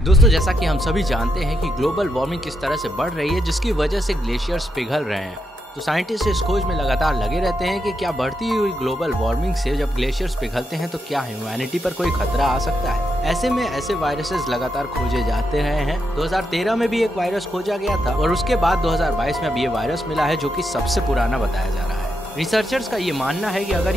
दोस्तों, जैसा कि हम सभी जानते हैं कि ग्लोबल वार्मिंग किस तरह से बढ़ रही है, जिसकी वजह से ग्लेशियर्स पिघल रहे हैं। तो साइंटिस्ट इस खोज में लगातार लगे रहते हैं कि क्या बढ़ती हुई ग्लोबल वार्मिंग से जब ग्लेशियर्स पिघलते हैं तो क्या ह्यूमैनिटी पर कोई खतरा आ सकता है? ऐसे में ऐसे वायरसेस लगातार खोजे जाते रहे हैं। 2013 में भी एक वायरस खोजा गया था, और उसके बाद 2022 में अब ये वायरस मिला है, जो कि सबसे पुराना बताया जा रहा है। रिसर्चर्स का ये मानना है कि अगर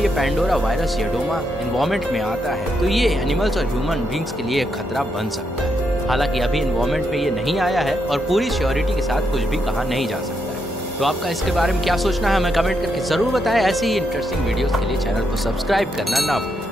ये पेंडोरा वायरस येडोमा इन्वायरमेंट में आता है तो ये एनिमल्स और ह्यूमन बींग्स के लिए एक खतरा बन सकता है। हालाँकि अभी इन्वॉल्वमेंट में ये नहीं आया है और पूरी श्योरिटी के साथ कुछ भी कहा नहीं जा सकता है। तो आपका इसके बारे में क्या सोचना है हमें कमेंट करके ज़रूर बताएँ। ऐसे ही इंटरेस्टिंग वीडियोस के लिए चैनल को सब्सक्राइब करना ना भूलें।